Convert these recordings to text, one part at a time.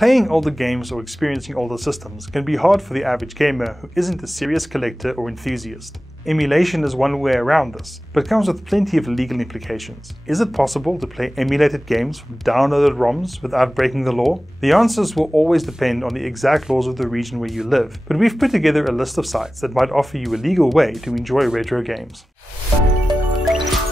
Playing older games or experiencing older systems can be hard for the average gamer who isn't a serious collector or enthusiast. Emulation is one way around this, but comes with plenty of legal implications. Is it possible to play emulated games from downloaded ROMs without breaking the law? The answers will always depend on the exact laws of the region where you live, but we've put together a list of sites that might offer you a legal way to enjoy retro games.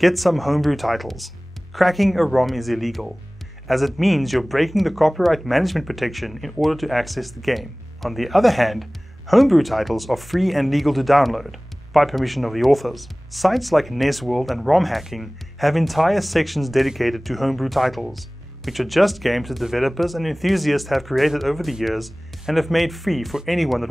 Get some homebrew titles. Cracking a ROM is illegal, as it means you're breaking the copyright management protection in order to access the game. On the other hand, homebrew titles are free and legal to download, by permission of the authors. Sites like NESworld and ROM hacking have entire sections dedicated to homebrew titles, which are just games that developers and enthusiasts have created over the years and have made free for anyone that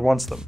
wants them.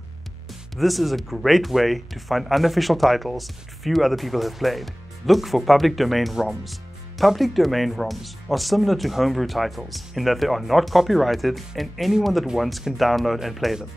This is a great way to find unofficial titles that few other people have played. Look for public domain ROMs Public domain ROMs are similar to homebrew titles in that they are not copyrighted and anyone that wants can download and play them.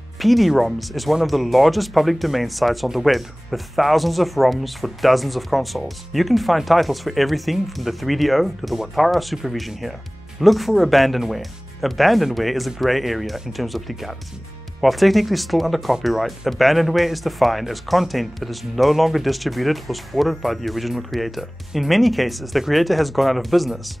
PD-ROMs is one of the largest public domain sites on the web, with thousands of ROMs for dozens of consoles. You can find titles for everything from the 3DO to the Watara Supervision here. Look for abandonware. Abandonware is a grey area in terms of legality. While technically still under copyright, abandonware is defined as content that is no longer distributed or supported by the original creator. In many cases, the creator has gone out of business,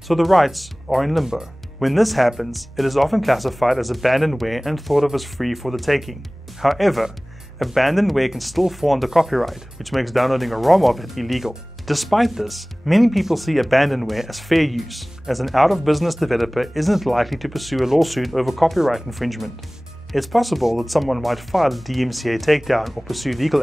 so the rights are in limbo. When this happens, it is often classified as abandonware and thought of as free for the taking. However, abandonware can still fall under copyright, which makes downloading a ROM of it illegal. Despite this, many people see abandonware as fair use, as an out-of-business developer isn't likely to pursue a lawsuit over copyright infringement. It's possible that someone might file a DMCA takedown or pursue legal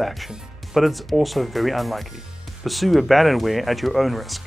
action, but it's also very unlikely. Pursue abandonware at your own risk.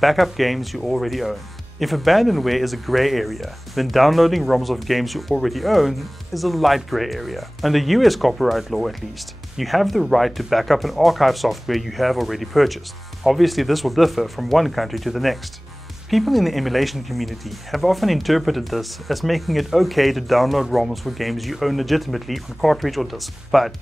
Backup games you already own. If abandonware is a grey area, then downloading ROMs of games you already own is a light grey area. Under US copyright law at least, you have the right to backup and archive software you have already purchased. Obviously this will differ from one country to the next. People in the emulation community have often interpreted this as making it okay to download ROMs for games you own legitimately on cartridge or disc, but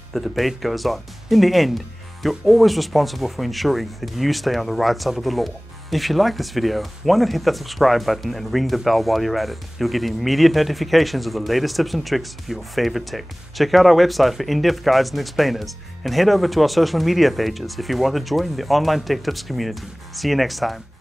the debate goes on. In the end, you're always responsible for ensuring that you stay on the right side of the law. If you like this video, why not hit that subscribe button and ring the bell while you're at it. You'll get immediate notifications of the latest tips and tricks for your favorite tech. Check out our website for in-depth guides and explainers, and head over to our social media pages if you want to join the online tech tips community. See you next time.